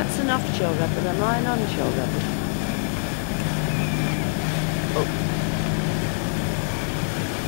That's an Offshore Rebel, am I an onshore rapid? Oh.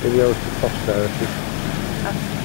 Maybe I was the posterity.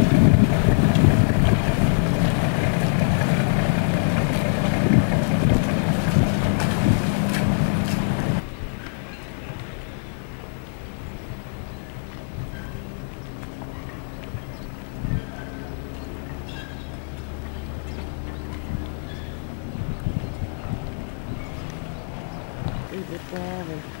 Leave it there and...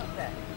Know,